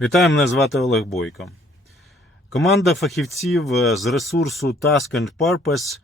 Вітаю, мене звати Олег Бойко. Команда фахівців е, з ресурсу Task and Purpose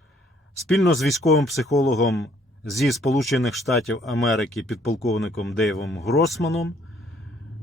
спільно з військовим психологом зі Сполучених Штатів Америки підполковником Дейвом Гросманом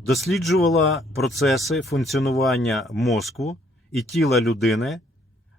досліджувала процеси функціонування мозку і тіла людини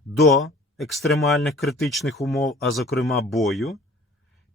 до екстремальних критичних умов, а зокрема бою,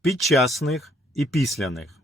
під час них і після них.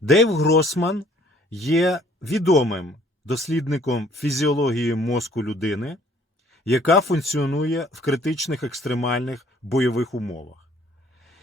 Дейв Гросман є відомим дослідником фізіології мозку людини, яка функціонує в критичних екстремальних бойових умовах.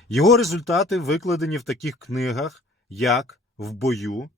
Його результати викладені в таких книгах, як В бою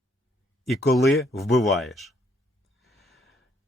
і Коли вбиваєш.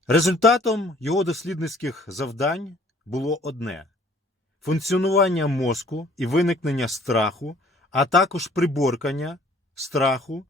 Результатом його дослідницьких завдань було одне: функціонування мозку і виникнення страху, а також приборкання страху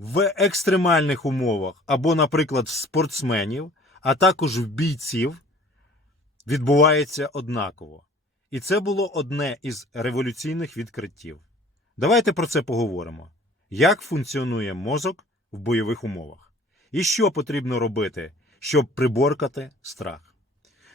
в екстремальних умовах або, наприклад, в спортсменів, а також в бійців відбувається однаково. І це було одне із революційних відкриттів. Давайте про це поговоримо. Як функціонує мозок в бойових умовах? І що потрібно робити, щоб приборкати страх?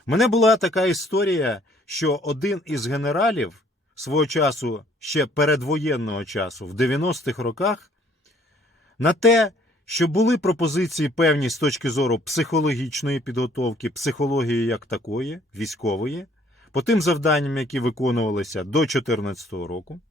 Мене була така історія, що один із генералів свого часу, ще передвоєнного часу, в 90-х роках, на те, що були пропозиції певні з точки зору психологічної підготовки, психології як такої, військової, по тим завданням, які виконувалися до 2014 року,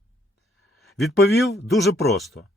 відповів дуже просто: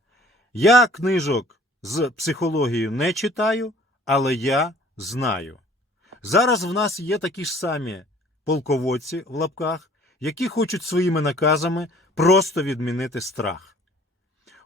я книжок з психологією не читаю, але я знаю. Зараз в нас є такі ж самі полководці в лапках, які хочуть своїми наказами просто відмінити страх.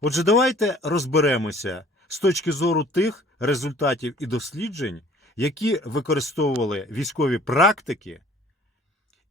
Отже, давайте розберемося з точки зору тих результатів і досліджень, які використовували військові практики,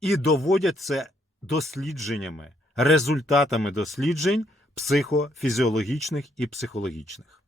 і доводять це дослідженнями, результатами досліджень психофізіологічних і психологічних.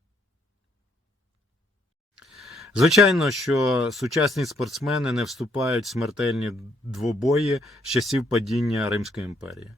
Звичайно, що сучасні спортсмени не вступають в смертельні двобої з часів падіння Римської імперії.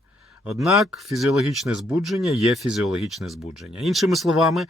Однак фізіологічне збудження є фізіологічне збудження. Іншими словами,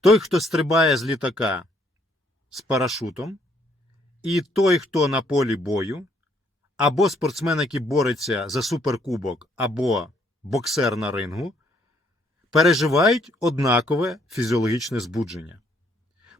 той, хто стрибає з літака з парашутом, і той, хто на полі бою, або спортсмен, який бореться за суперкубок, або боксер на рингу, переживають однакове фізіологічне збудження.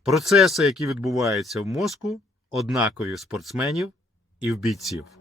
Процеси, які відбуваються в мозку, однакові в спортсменів і в бійців.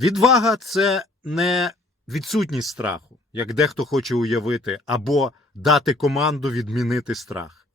Відвага це не відсутність страху, як дехто хоче уявити, або дати команду відмінити страх.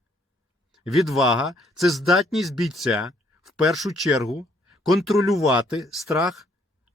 Відвага це здатність бійця в першу чергу контролювати страх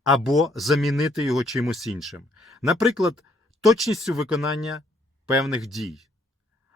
або замінити його чимось іншим. Наприклад, точністю виконання певних дій,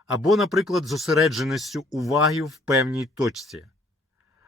або, наприклад, зосередженістю уваги в певній точці,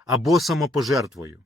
або самопожертвою.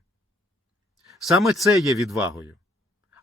Саме це є відвагою,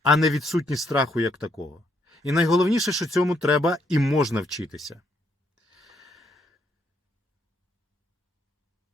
а не відсутність страху як такого. І найголовніше, що цьому треба і можна вчитися.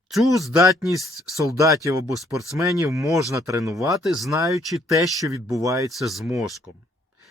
Цю здатність солдатів або спортсменів можна тренувати, знаючи те, що відбувається з мозком.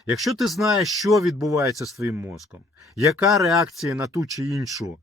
Якщо ти знаєш, що відбувається з твоїм мозком, яка реакція на ту чи іншу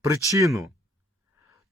причину,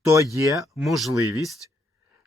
то є можливість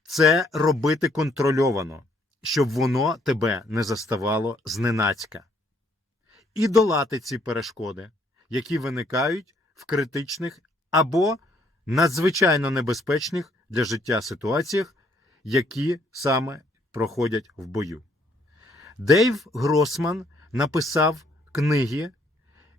це робити контрольовано, щоб воно тебе не заставало зненацька. І долати ці перешкоди, які виникають в критичних або надзвичайно небезпечних для життя ситуаціях, які саме проходять в бою. Дейв Гросман написав книги,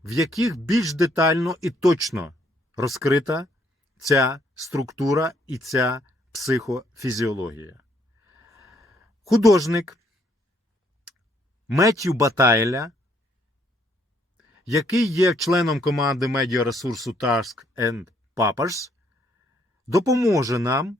в яких більш детально і точно розкрита ця структура і ця психофізіологія. Художник Меттью Батайля, який є членом команди медіаресурсу Task and Papers, допоможе нам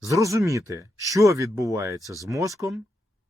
зрозуміти, що відбувається з мозком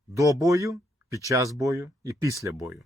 до бою, під час бою і після бою.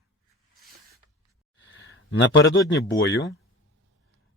Напередодні бою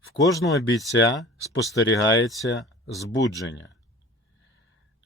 в кожного бійця спостерігається збудження.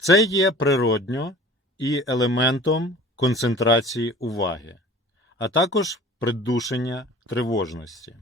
Це є природньо і елементом концентрації уваги, а також придушення тривожності.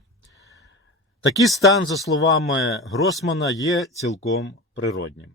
Такий стан, за словами Гросмана, є цілком природнім.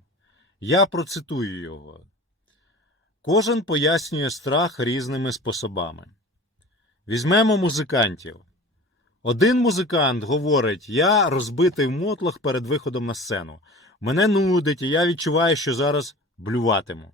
Я процитую його. Кожен пояснює страх різними способами. Візьмемо музикантів. Один музикант говорить: Я розбитий в мотлах перед виходом на сцену. Мене нудить, і я відчуваю, що зараз блюватиму.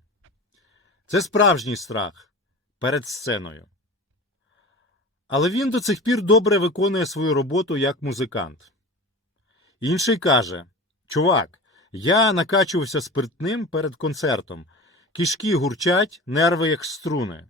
Це справжній страх перед сценою. Але він до цих пір добре виконує свою роботу як музикант. Інший каже: Чувак, я накачувався спиртним перед концертом. Кішки гурчать, нерви як струни.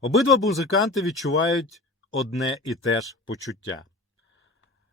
Обидва музиканти відчувають одне і те ж почуття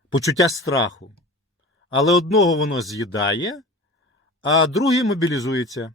почуття страху. Але одного воно з'їдає, а другий мобілізується.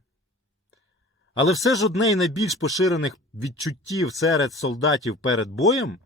Але все ж одне із найбільш поширених відчуттів серед солдатів перед боєм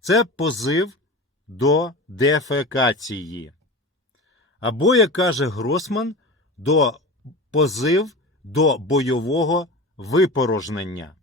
це позив до дефекації. Або, як каже Гросман, до позив до бойового випорожнення.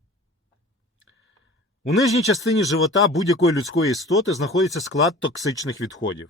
У нижній частині живота будь-якої людської істоти знаходиться склад токсичних відходів.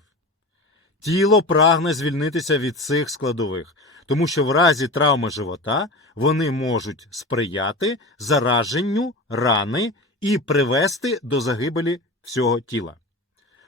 Тіло прагне звільнитися від цих складових, тому що в разі травми живота вони можуть сприяти зараженню рани і привести до загибелі всього тіла.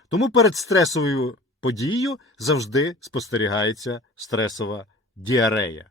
Тому перед стресовою подією завжди спостерігається стресова діарея.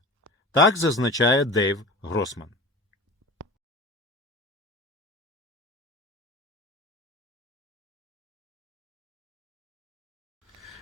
Так зазначає Дейв Гросман.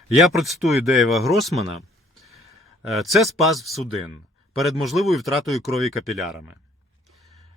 Я процитую Дейва Гросмана. Е, Це спазм судин перед можливою втратою крові капілярами.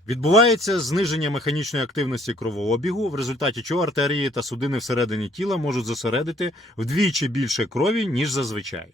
Відбувається зниження механічної активності кровообігу, в результаті чого артерії та судини всередині тіла можуть зосередити вдвічі більше крові, ніж зазвичай.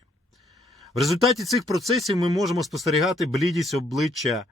В результаті цих процесів ми можемо спостерігати блідість обличчя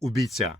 у бійця.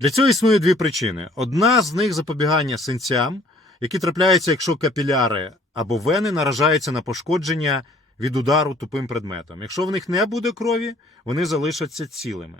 Для цього існує дві причини. Одна з них запобігання синцям, які трапляються, якщо капіляри або вени наражаються на пошкодження від удару тупим предметом. Якщо в них не буде крові, вони залишаться цілими.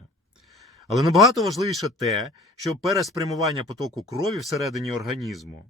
Але набагато важливіше те, що переспрямування потоку крові всередині організму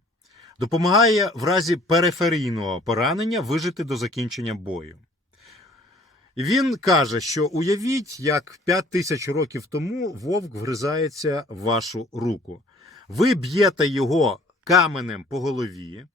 допомагає в разі периферійного поранення вижити до закінчення бою. Він каже, що уявіть, як 5 тисяч років тому вовк вгризається в вашу руку. Ви б'єте його каменем по голові,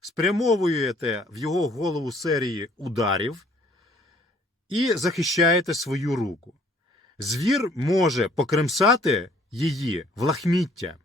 спрямовуєте в його голову серії ударів і захищаєте свою руку. Звір може покремсати її в лахміття.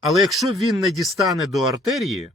Але якщо він не дістане до артерії,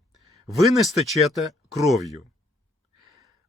ви не стечете кров'ю.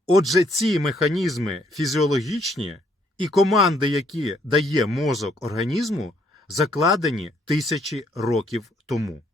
Отже, ці механізми фізіологічні і команди, які дає мозок організму, закладені тисячі років тому.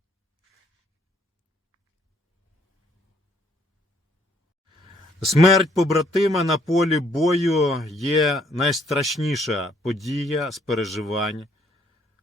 Смерть побратима на полі бою є найстрашніша подія з переживань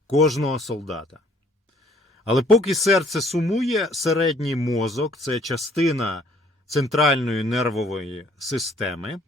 кожного солдата. Але поки серце сумує, середній мозок це частина центральної нервової системи,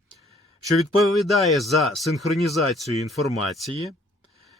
що відповідає за синхронізацію інформації,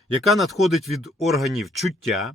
яка надходить від органів чуття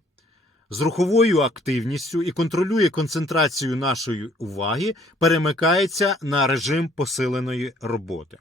з руховою активністю і контролює концентрацію нашої уваги, перемикається на режим посиленої роботи.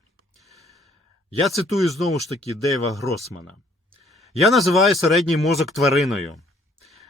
Я цитую знову ж таки Дейва Гросмана. Я називаю середній мозок твариною.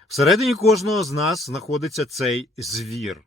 Всередині кожного з нас знаходиться цей звір.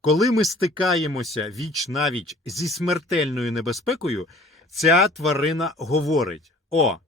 Коли ми стикаємося віч навіч зі смертельною небезпекою, ця тварина говорить: О,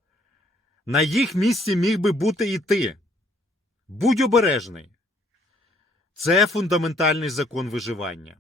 на їх місці міг би бути і ти. Будь обережний. Це фундаментальний закон виживання.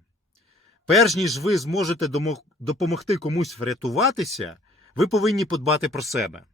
Перш ніж ви зможете допомогти комусь врятуватися, ви повинні подбати про себе.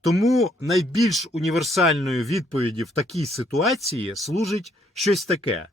Тому найбільш універсальною відповіді в такій ситуації служить щось таке.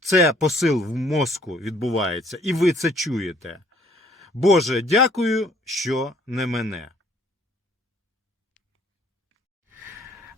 Це посил в мозку відбувається, і ви це чуєте. Боже, дякую, що не мене.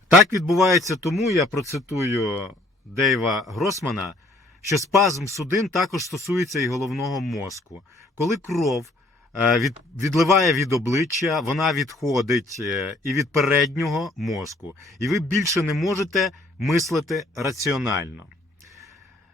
Так відбувається тому, я процитую Дейва Гросмана, що спазм судин також стосується і головного мозку. Коли кров е, від, відливає від обличчя, вона відходить е, і від переднього мозку, і ви більше не можете мислити раціонально.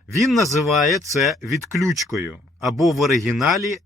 Він називає це відключкою або в оригіналі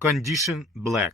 Condition Black.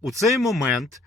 У цей момент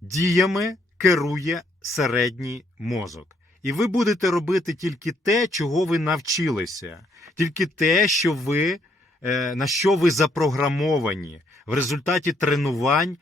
діями керує середній мозок. І ви будете робити тільки те, чого ви навчилися, тільки те, що ви, е, на що ви запрограмовані в результаті тренувань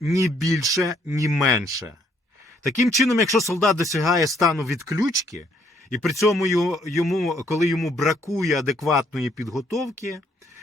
ні більше, ні менше. Таким чином, якщо солдат досягає стану відключки, і при цьому йому, коли йому бракує адекватної підготовки,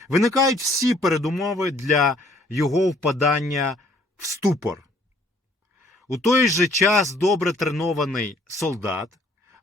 виникають всі передумови для його впадання в ступор. У той же час добре тренований солдат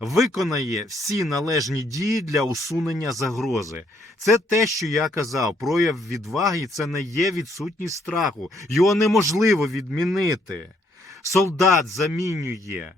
виконає всі належні дії для усунення загрози. Це те, що я казав, прояв відваги це не є відсутність страху. Його неможливо відмінити. Солдат замінює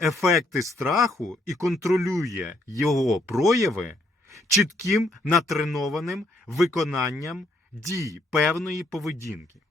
ефекти страху і контролює його прояви чітким натренованим виконанням дій певної поведінки.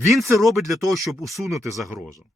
Він це робить для того, щоб усунути загрозу.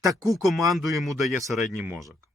Таку команду йому дає середній мозок.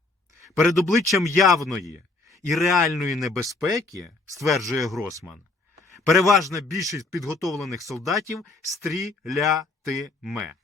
Перед обличчям явної і реальної небезпеки, стверджує Гросман, переважна більшість підготовлених солдатів стрілятиме.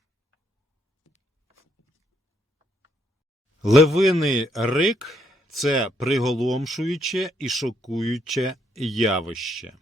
Левиний рик це приголомшуюче і шокуюче явище.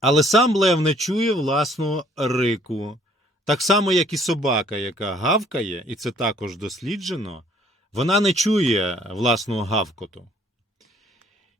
Але сам лев не чує власного рику. Так само, як і собака, яка гавкає, і це також досліджено, вона не чує власного гавкоту.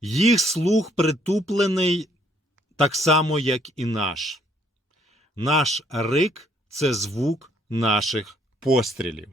Їх слух притуплений так само, як і наш. Наш рик це звук наших пострілів.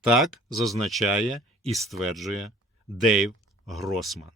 Так зазначає і стверджує Дейв Гросман.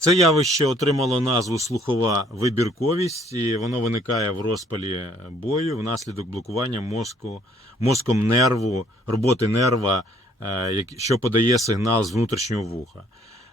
Це явище отримало назву слухова вибірковість, і воно виникає в розпалі бою внаслідок блокування мозку, мозком нерву, роботи нерва, е, що подає сигнал з внутрішнього вуха.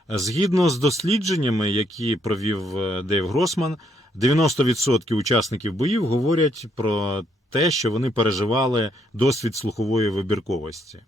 Згідно з дослідженнями, які провів е, Дейв Гросман, 90% учасників боїв говорять про те, що вони переживали досвід слухової вибірковості.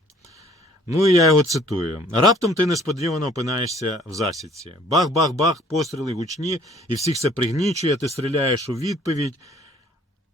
Ну і я його цитую. Раптом ти несподівано опинаєшся в засідці. Бах-бах-бах, постріли гучні, і всіх це пригнічує, ти стріляєш у відповідь.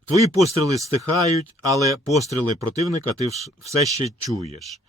Твої постріли стихають, але постріли противника ти все ще чуєш.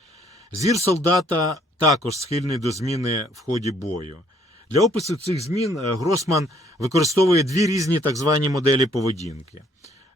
Зір солдата також схильний до зміни в ході бою. Для опису цих змін е, Гросман використовує дві різні так звані моделі поведінки.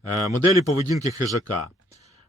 Е, Моделі поведінки хижака.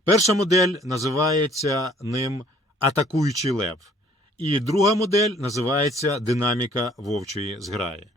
Перша модель називається ним атакуючий лев. І друга модель називається динаміка вовчої зграї.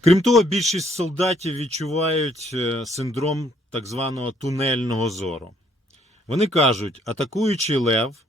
Крім того, більшість солдатів відчувають е, синдром так званого тунельного зору. Вони кажуть, атакуючий лев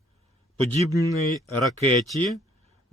подібний ракеті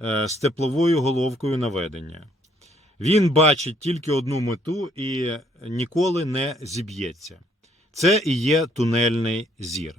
е, з тепловою головкою наведення. Він бачить тільки одну мету і ніколи не зіб'ється. Це і є тунельний зір.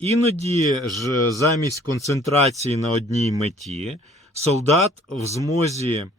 Іноді ж замість концентрації на одній меті солдат в змозі е,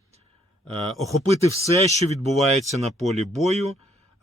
охопити все, що відбувається на полі бою,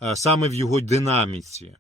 е, саме в його динаміці,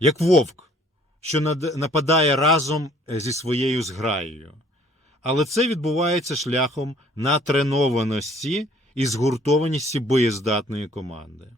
як вовк, що нападає разом зі своєю зграєю. Але це відбувається шляхом натренованості і згуртованості боєздатної команди.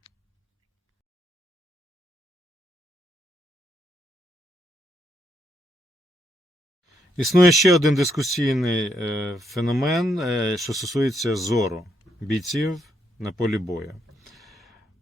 Існує ще один дискусійний е, феномен, е, що стосується зору бійців на полі бою.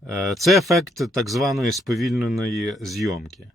Е, Це ефект так званої сповільненої зйомки.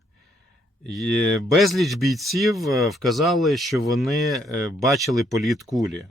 І безліч бійців вказали, що вони бачили політ кулі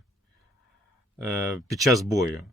під час бою.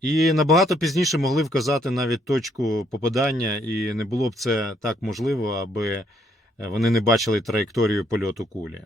І набагато пізніше могли вказати навіть точку попадання, і не було б це так можливо, аби вони не бачили траєкторію польоту кулі.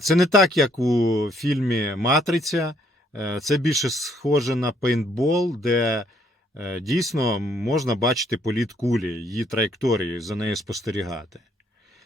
Це не так, як у фільмі Матриця. Е, Це більше схоже на пейнтбол, де е, дійсно можна бачити політ кулі, її траєкторію, за нею спостерігати.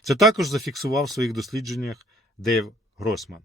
Це також зафіксував в своїх дослідженнях Дейв Гросман.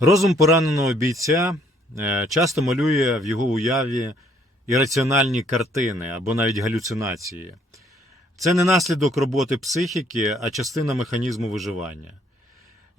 Розум пораненого бійця е, часто малює в його уяві ірраціональні картини або навіть галюцинації. Це не наслідок роботи психіки, а частина механізму виживання.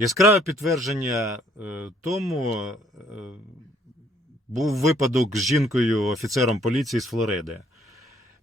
Яскраве підтвердження е, тому е, був випадок з жінкою, офіцером поліції з Флориди.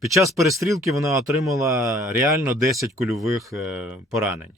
Під час перестрілки вона отримала реально 10 кульових е, поранень.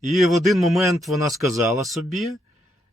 І в один момент вона сказала собі: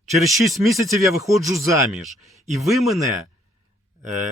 через 6 місяців я виходжу заміж, і ви мене,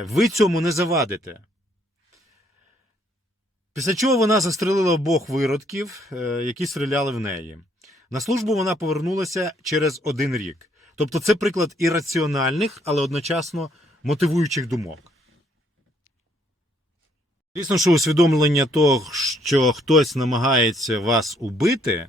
ви цьому не завадите. Після чого вона застрелила обох виродків, які стріляли в неї. На службу вона повернулася через один рік. Тобто це приклад ірраціональних, але одночасно мотивуючих думок. Звісно, що усвідомлення того, що хтось намагається вас убити,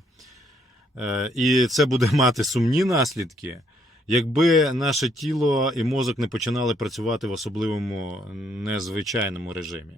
е, і це буде мати сумні наслідки, якби наше тіло і мозок не починали працювати в особливому незвичайному режимі.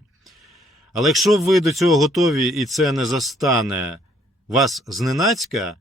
Але якщо ви до цього готові і це не застане вас зненацька,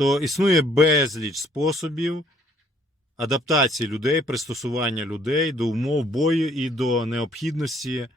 то існує безліч способів адаптації людей, пристосування людей до умов бою і до необхідності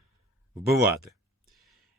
вбивати.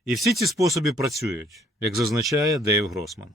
І всі ці способи працюють, як зазначає Дейв Гросман.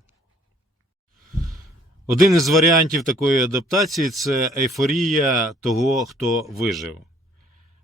Один із варіантів такої адаптації це ейфорія того, хто вижив.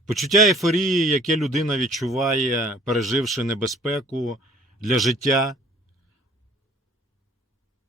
Почуття ейфорії, яке людина відчуває, переживши небезпеку для життя,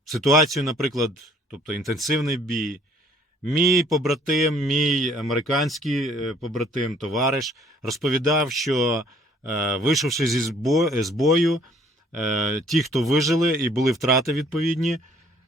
ситуацію, наприклад, тобто інтенсивний бій. Мій побратим, мій американський е, побратим, товариш, розповідав, що е, вийшовши зі з бою, е, ті, хто вижили і були втрати відповідні,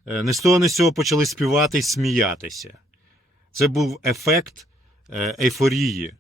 не з того, не з цього почали співати і сміятися. Це був ефект ейфорії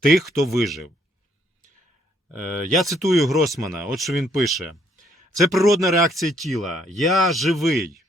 тих, хто вижив. Я цитую Гросмана, от що він пише: це природна реакція тіла. Я живий.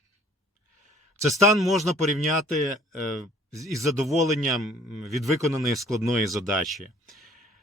Це стан можна порівняти е, із задоволенням від виконаної складної задачі.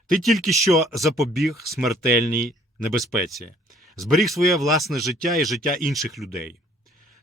Ти тільки що запобіг смертельній небезпеці, зберіг своє власне життя і життя інших людей.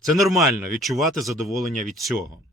Це нормально відчувати задоволення від цього.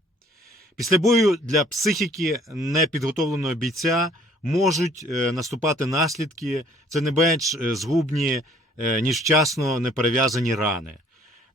Після бою для психіки непідготовленого бійця можуть е, наступати наслідки, це не менш е, згубні, ніж вчасно неперев'язані рани.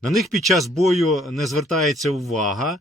На них під час бою не звертається увага,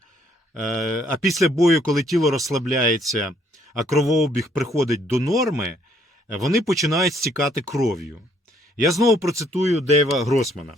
е, а після бою, коли тіло розслабляється, а кровообіг приходить до норми, е, вони починають стікати кров'ю. Я знову процитую Дейва Гросмана.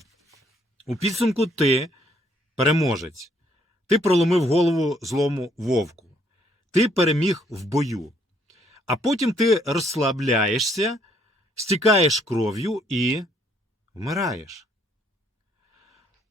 У підсумку ти переможець. Ти проломив голову злому вовку. Ти переміг в бою. А потім ти розслабляєшся, стікаєш кров'ю і вмираєш.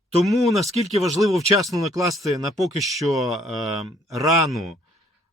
Тому наскільки важливо вчасно накласти на поки що е, рану,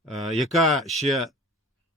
е, яка ще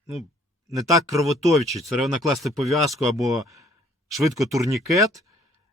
ну, не так кровоточить, треба накласти пов'язку або швидко турнікет.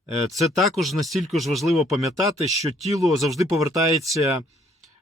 Е, це також настільки ж важливо пам'ятати, що тіло завжди повертається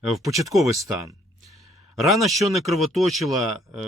е, в початковий стан. Рана, що не кровоточила е,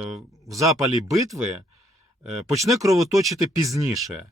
в запалі битви, е, почне кровоточити пізніше.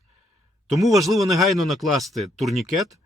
Тому важливо негайно накласти турнікет,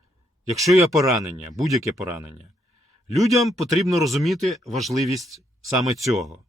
якщо є поранення, будь-яке поранення. Людям потрібно розуміти важливість саме цього.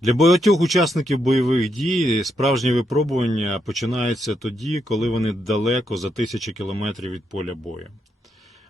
Для багатьох учасників бойових дій справжнє випробування починається тоді, коли вони далеко за тисячі кілометрів від поля бою.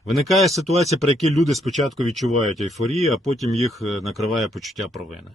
Виникає ситуація, при якій люди спочатку відчувають ейфорію, а потім їх е, накриває почуття провини.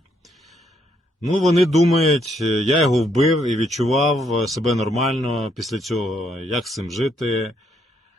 Ну, вони думають, е, я його вбив і відчував е, себе нормально після цього, як з цим жити.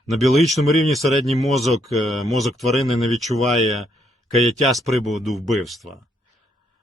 На біологічному рівні середній мозок, е, мозок тварини не відчуває каяття з приводу вбивства.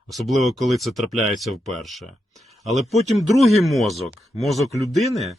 Особливо, коли це трапляється вперше. Але потім другий мозок, мозок людини,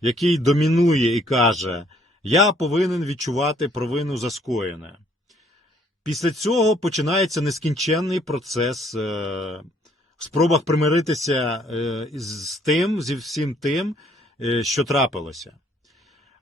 який домінує і каже: Я повинен відчувати провину за скоєне. Після цього починається нескінченний процес в спробах примиритися е, з тим, зі всім тим, е, що трапилося.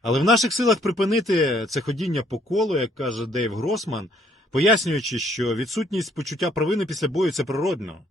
Але в наших силах припинити це ходіння по колу, як каже Дейв Гросман, пояснюючи, що відсутність почуття провини після бою це природно.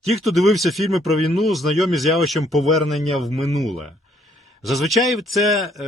Ті, хто дивився фільми про війну, знайомі з явищем повернення в минуле. Зазвичай це е,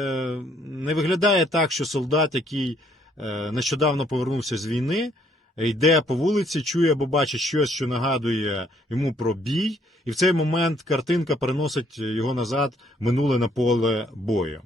не виглядає так, що солдат, який е, нещодавно повернувся з війни, йде по вулиці, чує або бачить щось, що нагадує йому про бій, і в цей момент картинка переносить його назад минуле на поле бою.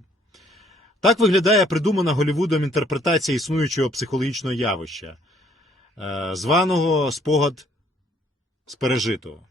Так виглядає придумана Голлівудом інтерпретація існуючого психологічного явища, е, званого спогад з пережитого.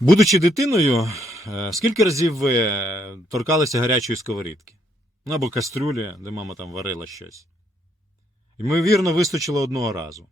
Будучи дитиною, е, скільки разів ви е, торкалися гарячої сковорідки? Ну, або кастрюлі, де мама там варила щось. Ймовірно, вистачило одного разу.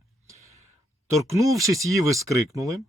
Торкнувшись її, ви скрикнули,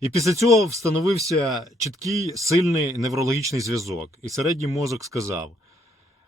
і після цього встановився чіткий сильний неврологічний зв'язок, і середній мозок сказав: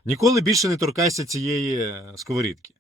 ніколи більше не торкайся цієї е, сковорідки.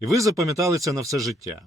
І ви запам'ятали це на все життя.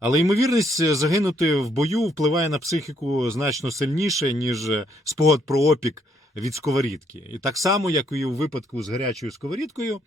Але ймовірність загинути в бою впливає на психіку значно сильніше, ніж спогад про опік від сковорідки. І так само, як і у випадку з гарячою сковорідкою, е,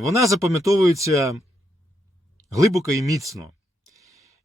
вона запам'ятовується глибоко і міцно.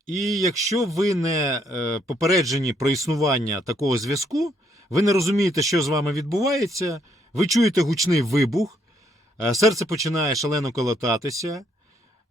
І якщо ви не е, попереджені про існування такого зв'язку, ви не розумієте, що з вами відбувається, ви чуєте гучний вибух, е, серце починає шалено колотатися,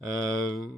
е,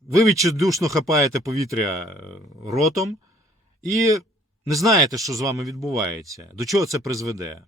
ви відчайдушно хапаєте повітря е, ротом і не знаєте, що з вами відбувається, до чого це призведе.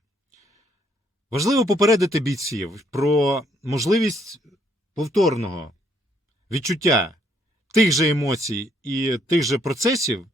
Важливо попередити бійців про можливість повторного відчуття тих же емоцій і тих же процесів,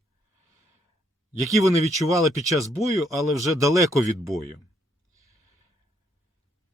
які вони відчували під час бою, але вже далеко від бою.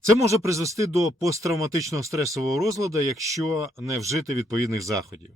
Це може призвести до посттравматичного стресового розладу, якщо не вжити відповідних заходів.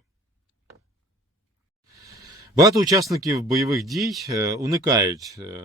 Багато учасників бойових дій е, уникають е,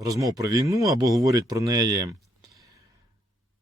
розмов про війну або говорять про неї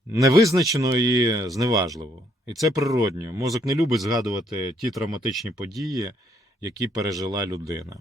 невизначено і зневажливо. І це природньо. Мозок не любить згадувати ті травматичні події, які пережила людина.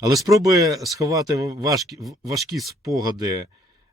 Але спроби сховати важкі, важкі спогади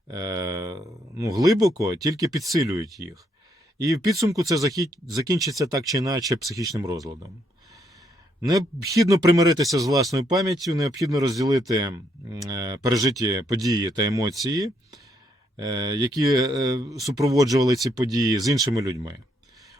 е, ну, глибоко, тільки підсилюють їх. І в підсумку це закінчиться так чи інакше психічним розладом. Необхідно примиритися з власною пам'яттю, необхідно розділити е, пережиті події та емоції, які е, супроводжували ці події з іншими людьми.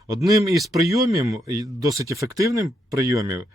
Одним із прийомів, досить ефективним прийомів,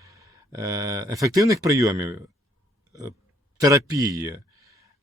е, ефективних прийомів е, терапії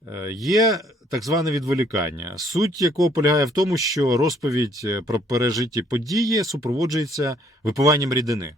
е, є так зване відволікання, суть якого полягає в тому, що розповідь е, про пережиті події супроводжується випиванням рідини.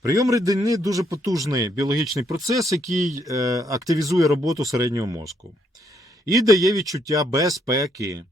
Прийом рідини дуже потужний біологічний процес, який е, активізує роботу середнього мозку і дає відчуття безпеки.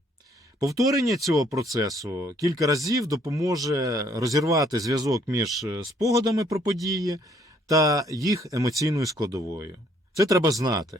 Повторення цього процесу кілька разів допоможе розірвати зв'язок між е, спогадами про події та їх емоційною складовою. Це треба знати.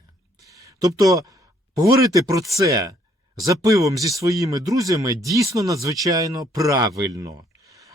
Тобто, поговорити про це за пивом зі своїми друзями дійсно надзвичайно правильно.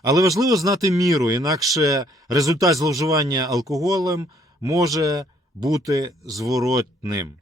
Але важливо знати міру, інакше результат зловживання алкоголем може бути зворотним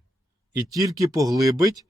і тільки поглибить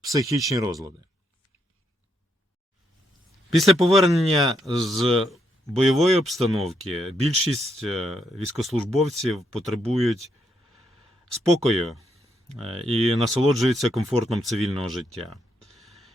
психічні розлади. Після повернення з бойової обстановки більшість е, військослужбовців потребують спокою е, і насолоджуються комфортом цивільного життя.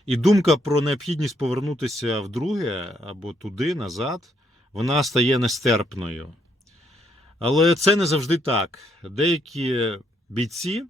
І думка про необхідність повернутися вдруге або туди, назад, вона стає нестерпною. Але це не завжди так. Деякі бійці,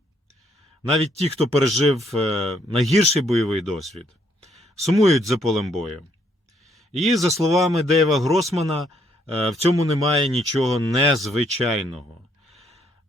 навіть ті, хто пережив е, найгірший бойовий досвід, сумують за полем бою. І, за словами Дейва Гросмана, е, в цьому немає нічого незвичайного.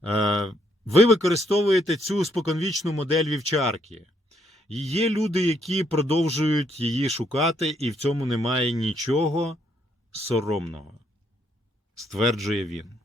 Е, Ви використовуєте цю споконвічну модель вівчарки. Є люди, які продовжують її шукати, і в цьому немає нічого соромного, стверджує він.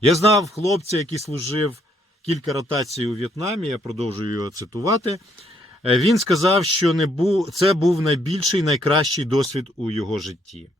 Я знав хлопця, який служив кілька ротацій у В'єтнамі, я продовжую його цитувати. Е, Він сказав, що не був, це був найбільший, найкращий досвід у його житті.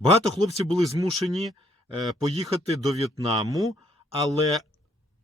Багато хлопців були змушені е, поїхати до В'єтнаму, але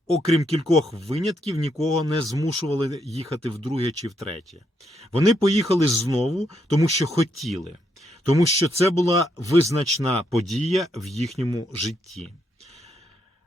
окрім кількох винятків, нікого не змушували їхати вдруге чи втретє. Вони поїхали знову, тому що хотіли, тому що це була визначна подія в їхньому житті.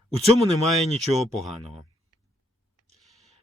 У цьому немає нічого поганого.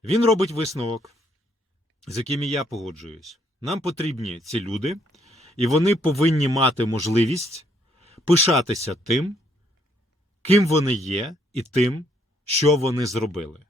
Він робить висновок, з яким я погоджуюсь. Нам потрібні ці люди, і вони повинні мати можливість пишатися тим, ким вони є, і тим, що вони зробили.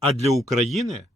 А для України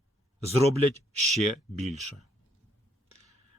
зроблять ще більше.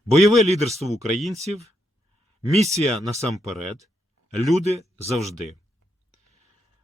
Бойове лідерство українців, місія насамперед, люди завжди.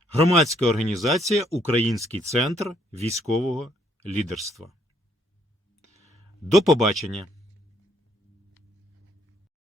Громадська організація Український центр військового лідерства. До побачення!